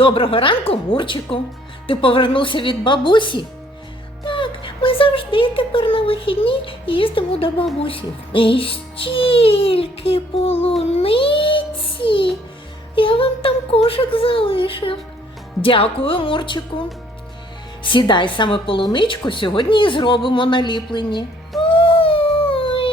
Доброго ранку, Мурчику. Ти повернувся від бабусі? Так, ми завжди тепер на вихідні їздимо до бабусі. І стільки полуниці. Я вам там кошик залишив. Дякую, Мурчику. Сідай саме полуничку, сьогодні і зробимо наліплені. О,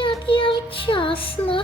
як я вчасно.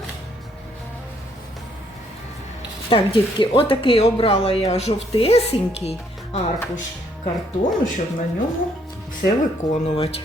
Так, дітки, отакий обрала я жовтесенький аркуш картону, щоб на ньому все виконувати.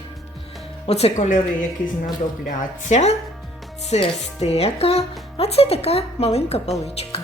Оце кольори, які знадобляться. Це стека, а це така маленька паличка.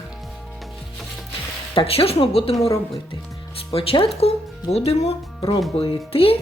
Так, що ж ми будемо робити? Спочатку будемо робити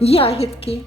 ягідки,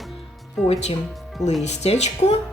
потім листячко.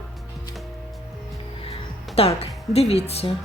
Так, дивіться,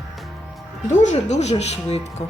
дуже-дуже швидко.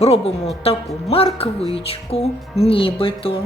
Робимо таку марквичку, нібито.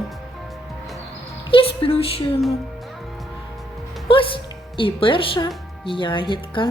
І сплющуємо. Ось і перша ягідка.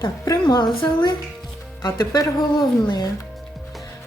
Так, примазали. А тепер головне,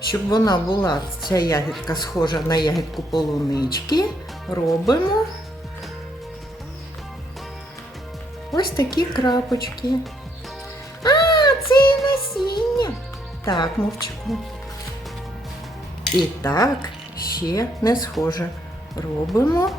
щоб вона була, ця ягідка схожа на ягідку полунички, робимо ось такі крапочки. А, це і насіння. Так, мовчику. І так, ще не схоже. Робимо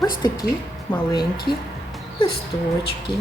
ось такі маленькі листочки.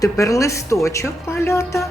Тепер листочок малята.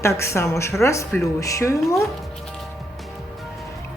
Так само ж розплющуємо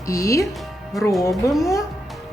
і робимо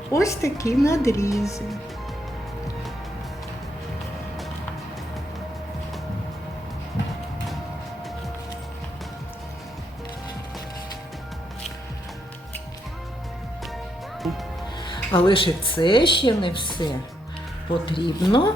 ось такі надрізи. Але ж і це ще не все. Потрібно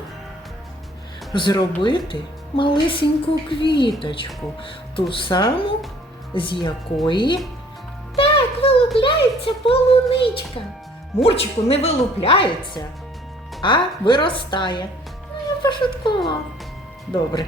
зробити малесеньку квіточку, ту саму, з якої так вилупляється полуничка. Мурчику не вилупляється, а виростає. Ну, я пошуткував. Добре.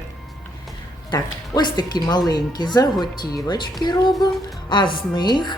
Так, ось такі маленькі заготівочки робимо, а з них.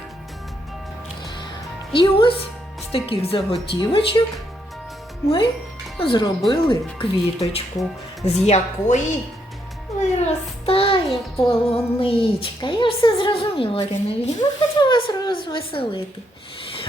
І ось з таких заготівочок ми зробили квіточку, з якої виростає полуничка. Я ж все зрозуміла, Ірина Євгенівна. Хочу вас розвеселити.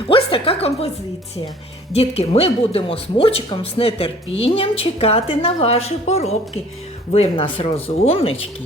Ось така композиція. Дітки, ми будемо з Мурчиком з нетерпінням чекати на ваші поробки. Ви в нас розумнички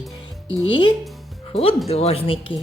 і художники.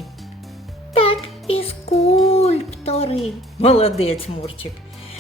Так, і скульптори. Молодець, Мурчик.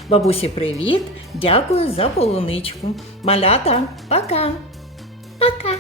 Бабусі, привіт! Дякую за полуничку. Малята, пока. Пока.